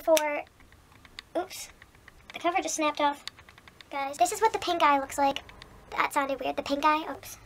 for, oops, the cover just snapped off. Guys, this is what the pink eye looks like. That sounded weird, the pink eye, oops.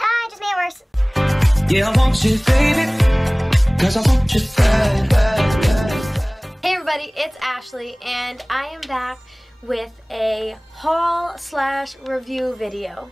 Ah, I just made it worse. Yeah, I want you, baby, cause I want you bad, bad, bad. Hey everybody, it's Ashlie, and I am back with a haul slash review video.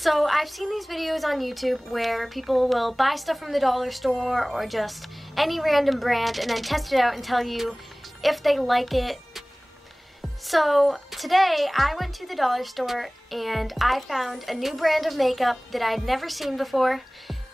So I've seen these videos on YouTube where people will buy stuff from the dollar store or just any random brand and then test it out and tell you if they like it. So today I went to the dollar store and I found a new brand of makeup that I'd never seen before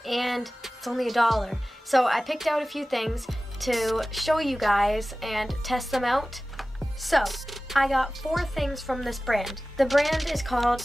and it's only a dollar. So I picked out a few things to show you guys and test them out. So I got four things from this brand. The brand is called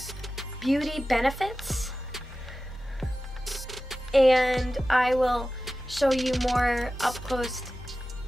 beauty benefits. And I will show you more up close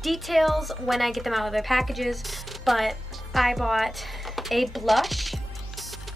details when I get them out of their packages but I bought a blush,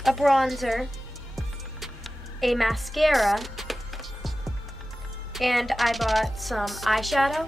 a bronzer, a mascara, and I bought some eyeshadow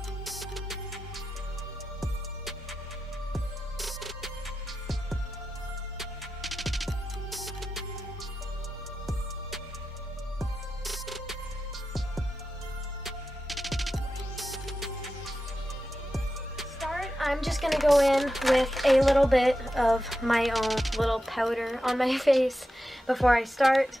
I'm just to go in with a little bit of my own little powder on my face before I start.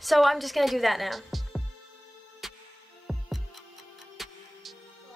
So I'm just to do that now.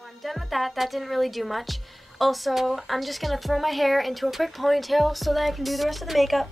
I'm done with that. That didn't really do much. Also, I'm just to throw my hair into a quick ponytail so that I can do the rest of the makeup.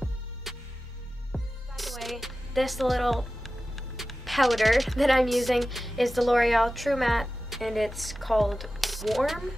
By the way, this little powder that I'm using is the L'Oreal True Matte and it's called Warm.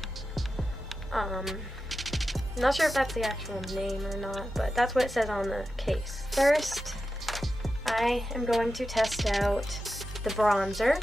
Um, I'm not sure if that's the actual name or not, but that's what it says on the case. First, I am going to test out the bronzer.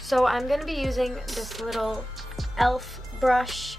So I'm going to be using this little e.l.f. brush.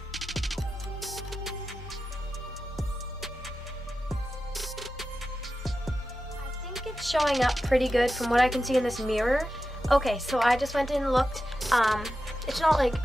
I think it's showing up pretty good from what I can see in this mirror. Okay, so I just went and looked. Um, it's not like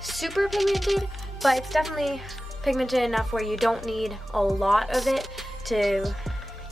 super pigmented, but it's definitely pigmented enough where you don't need a lot of it to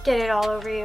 get it all over you.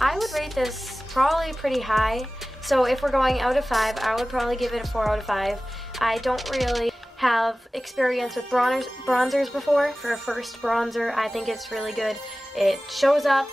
I would rate this probably pretty high. So if we're going out of 5, I would probably give it a 4 out of 5. I don't really have experience with bronzers, bronzers before. For a first bronzer, I think it's really good. It shows up,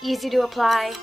easy to apply,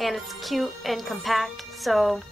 and it's cute and compact. So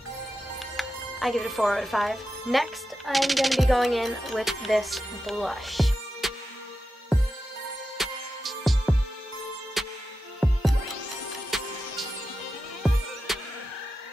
I give it a 4 out of 5. Next, I'm going to be going in with this blush.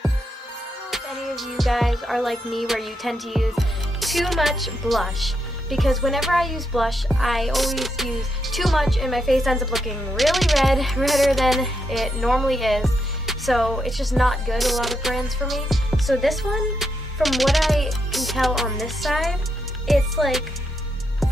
If any of you guys are like me where you tend to use too much blush because whenever I use blush, I always use too much and my face ends up looking really red, redder than it normally is. So it's just not good, a lot of brands for me. So this one from what I can tell on this side, it's like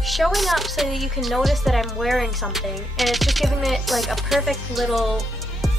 showing up so that you can notice that I'm wearing something and it's just giving it like a perfect little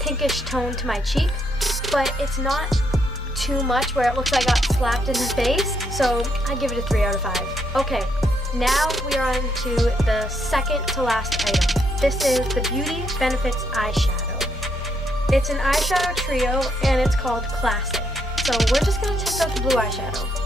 pinkish tone to my cheek but it's not too much where it looks like I got slapped in the face so I give it a 3 out of 5. Okay now we are on to the second to last item. This is the Beauty Benefits eyeshadow. It's an eyeshadow trio and it's called Classic. So we're just going to test out the blue eyeshadow.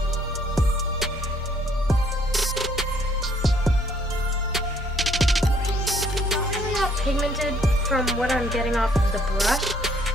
Pigmented from what I'm getting off of the brush.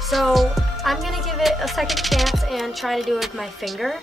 So I'm going to give it a second chance and try to do it with my finger.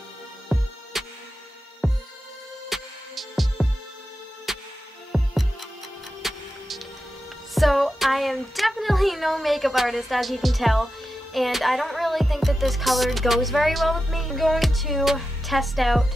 So I am definitely no makeup artist as you can tell and I don't really think that this color goes very well with me. I'm going to test out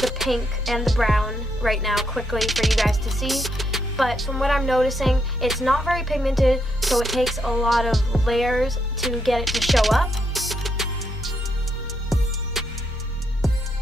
the pink and the brown right now quickly for you guys to see. But from what I'm noticing, it's not very pigmented, so it takes a lot of layers to get it to show up.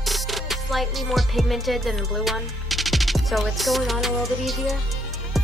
It's slightly more pigmented than the blue one, so it's going on a little bit easier.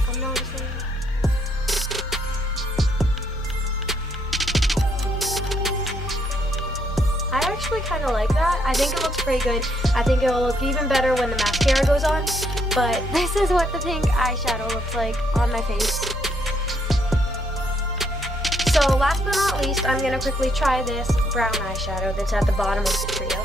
I'm noticing. I actually kind of like that. I think it looks pretty good. I think it will look even better when the mascara goes on. But this is what the pink eyeshadow looks like on my face. So last but not least, I'm going to quickly try this brown eyeshadow that's at the bottom of the trio.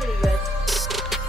Pretty good.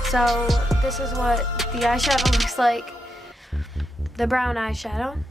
So this is what the eyeshadow looks like. The brown eyeshadow.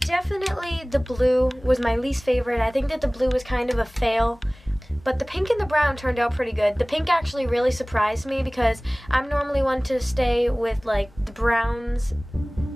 Definitely the blue was my least favorite. I think that the blue was kind of a fail. But the pink and the brown turned out pretty good. The pink actually really surprised me because I'm normally one to stay with like the browns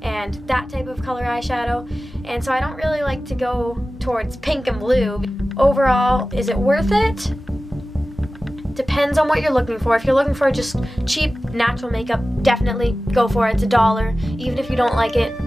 and that type of color eyeshadow. And so I don't really like to go towards pink and blue. Overall, is it worth it? Depends on what you're looking for. If you're looking for just cheap, natural makeup, definitely go for it. It's a dollar. Even if you don't like it,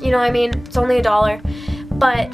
you know what I mean? It's only a dollar. But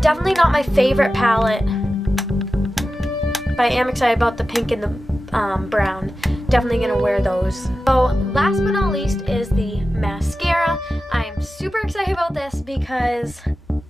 definitely not my favorite palette but I am excited about the pink and the um, brown. Definitely gonna wear those. So last but not least is the mascara. I'm super excited about this because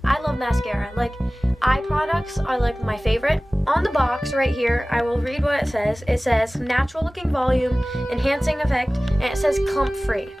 I love mascara. Like eye products are like my favorite. On the box right here, I will read what it says. It says natural looking volume, enhancing effect, and it says clump free.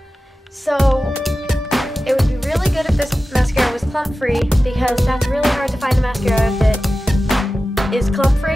So it would be really good if this mascara was clump free because that's really hard to find a mascara that is clump free.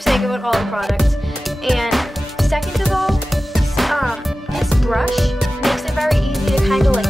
Keep saying about all the products, and second of all, um, this brush makes it very easy to kind of like,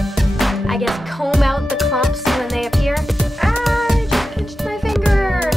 I guess, comb out the clumps when they appear. Ah, I just pinched my finger.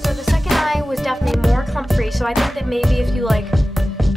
So the second eye was definitely more clump free, so I think that maybe if you like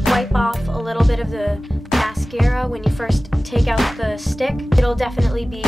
wipe off a little bit of the mascara when you first take out the stick, it'll definitely be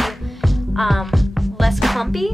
um, less clumpy.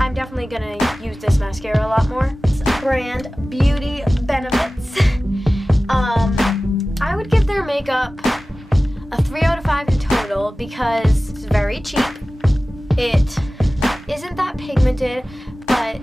I'm definitely gonna use this mascara a lot more. Brand Beauty Benefits. Um, I would give their makeup a 3 out of 5 in total because it's very cheap. It isn't that pigmented, but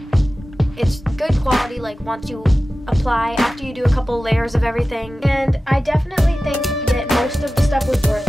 it's good quality like once you apply after you do a couple layers of everything. And I definitely think that most of the stuff was worth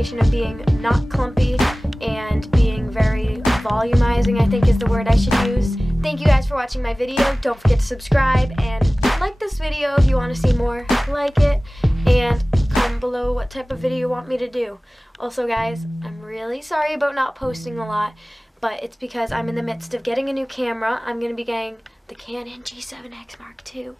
of being not clumpy and being very volumizing, I think is the word I should use. Thank you guys for watching my video. Don't forget to subscribe and like this video if you want to see more. Like it and comment below what type of video you want me to do. Also guys, I'm really sorry about not posting a lot, but it's because I'm in the midst of getting a new camera. I'm going to be getting the Canon G7X Mark II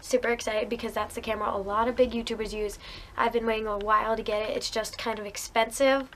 super excited because that's the camera a lot of big YouTubers use. I've been waiting a while to get it. It's just kind of expensive,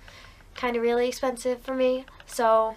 kind of really expensive for me. So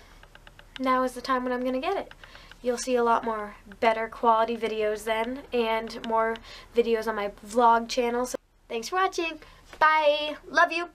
now is the time when I'm going to get it. You'll see a lot more better quality videos then and more videos on my vlog channel. So thanks for watching. Bye. Love you.